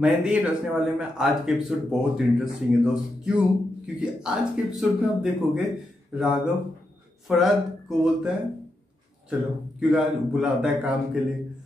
मेहंदी रचने वाले में आज के एपिसोड बहुत इंटरेस्टिंग है दोस्त। क्यों? क्योंकि आज के एपिसोड में आप देखोगे राघव फराद को बोलता है, चलो, क्योंकि आज बुलाता है काम के लिए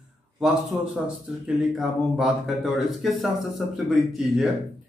वास्तु शास्त्र के लिए काम हम बात करते हैं। और इसके साथ साथ सबसे बड़ी चीज़ है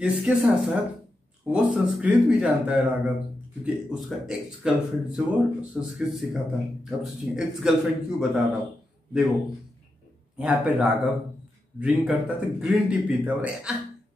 इसके साथ साथ वो संस्कृत भी जानता है राघव, क्योंकि उसका एक्स गर्लफ्रेंड से वो संस्कृत सिखाता है। अब सोचिए एक्स गर्लफ्रेंड क्यों बता रहा हूँ? देखो, यहाँ पे राघव ड्रिंक करता है तो ग्रीन टी पीता है। अरे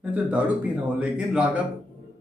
मैं तो दारू पी रहा हूँ, लेकिन राघव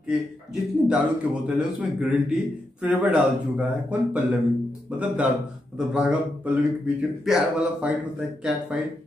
के जितनी दारू की बोतल है, उसमें ग्रीन टी फ्लेवर डाल चुका है। कौन पल्लवी? मतलब दारू मतलब राघव पल्लवी के बीच में प्यार वाला फाइट होता है कैट फाइट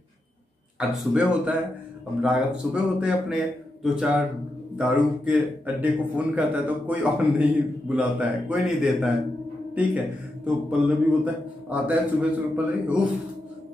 अब सुबह होता है, अब राघव सुबह होते हैं अपने दो चार दारू के अड्डे को फ़ोन करता है तो कोई और नहीं बुलाता है, कोई नहीं देता है। ठीक है तो पल्लवी होता है, आता है सुबह सुबह, पल्लवी, उफ,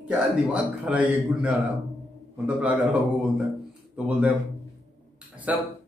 क्या दिमाग खा रहा है ये गुंडा राम मतलब राघव वो बोलता है। तो बोलते हैं सब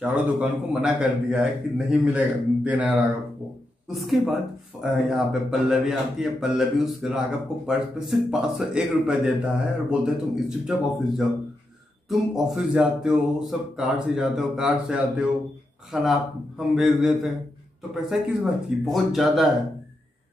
चारों दुकान को मना कर दिया है कि नहीं मिलेगा, देना है राघव को। उसके बाद यहाँ पे पल्लवी आती है, पल्लवी उस राघव को पर्स पे सिर्फ़ पाँच सौ एक रुपए देता है और बोलते हैं, तुम चुपचाप ऑफ़िस जाओ। तुम ऑफ़िस जाते हो, सब कार से जाते हो, कार से आते हो, खाना हम भेज देते हैं। तो पैसा किस बात की? बहुत ज़्यादा है।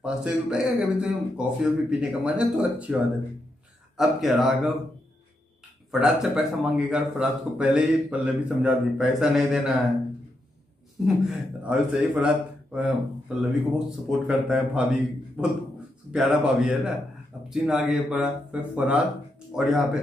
पाँच सौ रुपये का कभी तुम कॉफ़ी वॉफ़ी पीने का मन है तो अच्छी बात है। अब क्या राघव फटाक से पैसा मांगेगा फटाक को पहले ही पल्लवी समझा दी, पैसा नहीं देना है। और सही फटाक पल्लवी को बहुत सपोर्ट करता है, भाभी, बहुत प्यारा भाभी है ना। अब चीन आगे बढ़ा फिर फराद और यहाँ पे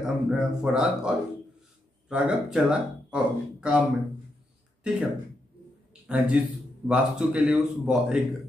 फराद और राघव चला और काम में। ठीक है। जिस वास्तु के लिए उस एक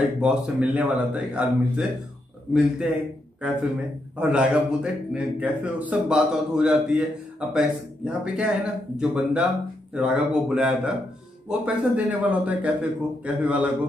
एक बॉस से मिलने वाला था, एक आदमी से मिलते हैं। कैफ़े में और राघव बोलते कैफ़े सब बात बात हो जाती है। अब पैसे, यहाँ पे क्या है ना, जो बंदा राघव को बुलाया था, वो पैसा देने वाला होता है कैफ़े को, कैफ़े वाला को।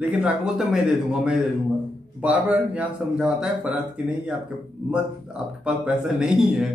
लेकिन राघव बोलता मैं दे दूँगा, मैं दे दूँगा। बार बार यहाँ समझाता है फरात की, नहीं, आपके मत, आपके पास पैसा नहीं है।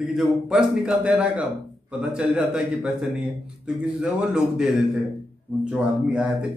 लेकिन जब वो पर्स निकालता है राघव, पता चल जाता है कि पैसे नहीं है तो किसी से वो लोग दे देते जो आदमी आए थे,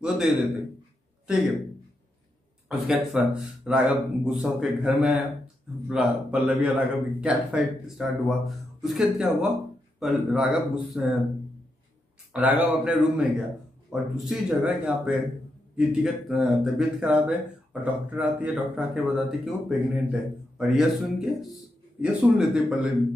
वो दे देते ठीक है। उसके बाद राघव गुस्सा होकर घर में पल्लवी और राघव की कैट फाइट स्टार्ट हुआ। उसके बाद क्या हुआ? पर राघव गुस्से राघव अपने रूम में गया और दूसरी जगह यहाँ पे कीर्ति का तबीयत खराब है और डॉक्टर आती है। डॉक्टर आके बताती है कि वो प्रेग्नेंट है और यह सुन के, यह सुन लेते पल्लवी।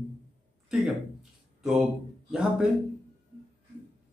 ठीक है? तो यहाँ पे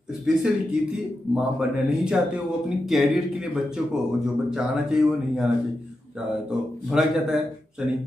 स्पेशली की थी, माँ बनना नहीं चाहते वो अपनी कैरियर के लिए बच्चों को जो बच्चा आना चाहिए, वो नहीं आना चाहिए। तो भड़क जाता है सनी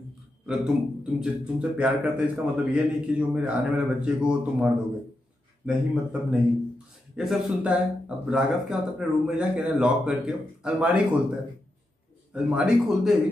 तुम तुम तुमसे प्यार करते इसका मतलब ये नहीं कि जो मेरे, आने वाले बच्चे को तुम मार दोगे। नहीं मतलब नहीं। ये सब सुनता है। अब राघव क्या होता है? अपने रूम में जाके ना लॉक करके अलमारी खोलता है। अलमारी खोलते ही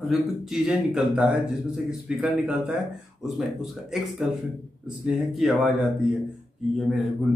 उसमें कुछ चीज़ें निकलता है, जिसमें से एक स्पीकर निकलता है, उसमें उसका एक्स गर्लफ्रेंड स्नेह की आवाज़ आती है। कि ये मेरे गुल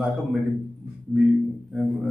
राघव मेरे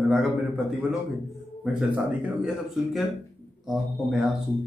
राघव मेरे पति बनोगे, मेरे से शादी करोगे, ये सब सुनकर आँखों में आँसू।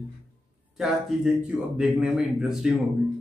क्या चीज़ है क्यों अब देखने में इंटरेस्टिंग होगी?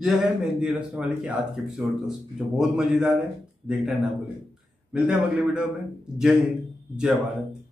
यह है मेहंदी रस्म वाले की आज के एपिसोड दोस्त जो बहुत मज़ेदार है, देखना ना भूलें। मिलते हैं अगले वीडियो में। जय हिंद, जय भारत।